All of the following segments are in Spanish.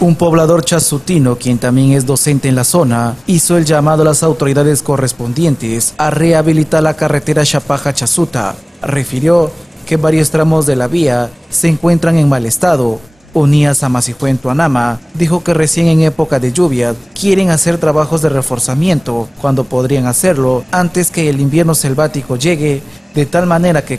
Un poblador chasutino, quien también es docente en la zona, hizo el llamado a las autoridades correspondientes a rehabilitar la carretera Chapaja-Chasuta. Refirió que varios tramos de la vía se encuentran en mal estado. Unías Amasifuento Anama dijo que recién en época de lluvia quieren hacer trabajos de reforzamiento cuando podrían hacerlo antes que el invierno selvático llegue de tal manera que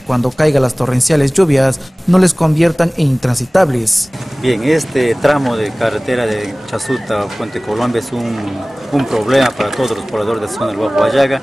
cuando caigan las torrenciales lluvias no les conviertan en intransitables. Bien, este tramo de carretera de Chasuta, Puente Colombia es un, un problema para todos los pobladores de la zona del Bajo Guayaga.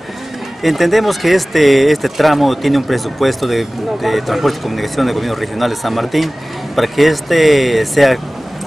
Entendemos que este, este tramo tiene un presupuesto de, de, transporte y comunicación del gobierno regional de San Martín para que este sea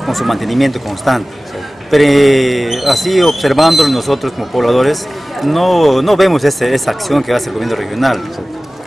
con su mantenimiento constante. Pero eh, así observándolo nosotros como pobladores, no, no vemos ese, esa acción que hace el gobierno regional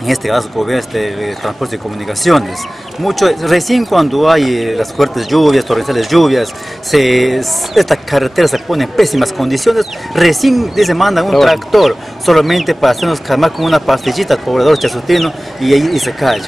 en este caso este, eh, transporte y comunicaciones. Mucho, recién cuando hay eh, las fuertes lluvias, torrenciales lluvias, se, esta carretera se pone en pésimas condiciones, recién se manda un tractor solamente para hacernos calmar con una pastillita al poblador chasutino y ahí se cae.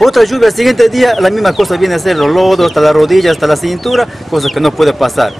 Otra lluvia, el siguiente día la misma cosa viene a ser los lodos hasta la rodilla, hasta la cintura, cosa que no puede pasar.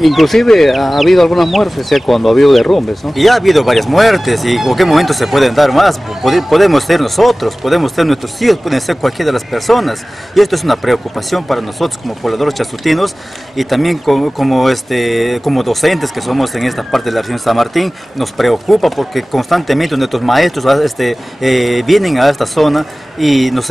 Inclusive ha habido algunas muertes ¿eh? cuando ha habido derrumbes, ¿no? Y ha habido varias muertes y en cualquier momento se pueden dar más. Podemos ser nosotros, podemos ser nuestros hijos, pueden ser cualquiera de las personas. Y esto es una preocupación para nosotros como pobladores chasutinos y también como, como, este, como docentes que somos en esta parte de la región de San Martín. Nos preocupa porque constantemente nuestros maestros este, eh, vienen a esta zona y nos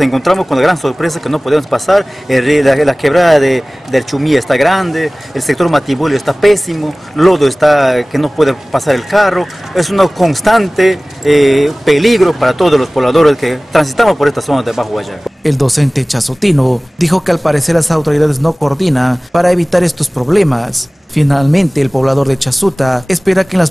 encontramos con la gran sorpresa que no podemos pasar. la, la, quebrada de, del Chumí está grande, el sector Matibul está pésimo, lodo está que no puede pasar el carro, es un constante eh, peligro para todos los pobladores que transitamos por esta zona de Bajo. El docente Chazotino dijo que al parecer las autoridades no coordinan para evitar estos problemas. Finalmente, el poblador de Chasuta espera que en las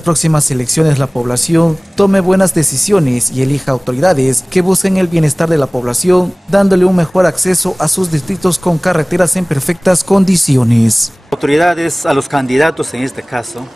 próximas elecciones la población tome buenas decisiones y elija autoridades que busquen el bienestar de la población, dándole un mejor acceso a sus distritos con carreteras en perfectas condiciones. Autoridades, a los candidatos en este caso,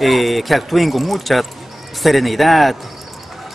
eh, que actúen con mucha serenidad,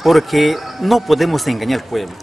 porque no podemos engañar al pueblo.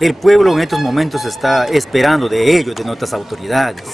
El pueblo en estos momentos está esperando de ellos, de nuestras autoridades.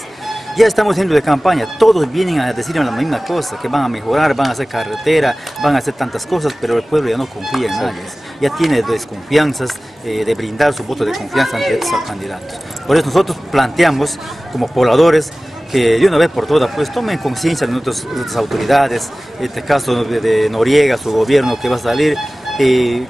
Ya estamos yendo de campaña, todos vienen a decir la misma cosa, que van a mejorar, van a hacer carretera, van a hacer tantas cosas, pero el pueblo ya no confía en nadie. Ya tiene desconfianzas eh, de brindar su voto de confianza ante estos candidatos. Por eso nosotros planteamos, como pobladores, que de una vez por todas pues tomen conciencia de nuestras, autoridades, en este caso de, Noriega, su gobierno que va a salir. Eh,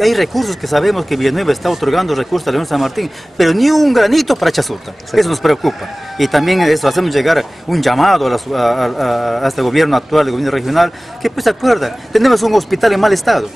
hay recursos que sabemos que Villanueva está otorgando recursos a León San Martín, pero ni un granito para Chasuta. Eso nos preocupa. Y también eso hacemos llegar un llamado a, este gobierno actual, el gobierno regional, que pues se acuerdan, tenemos un hospital en mal estado.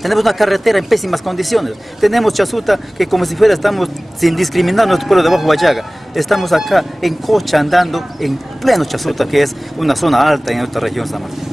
Tenemos una carretera en pésimas condiciones. Tenemos Chasuta que como si fuera estamos sin discriminar nuestro pueblo de Bajo Guayaga. Estamos acá en coche andando en pleno Chasuta, que es una zona alta en nuestra región San Martín.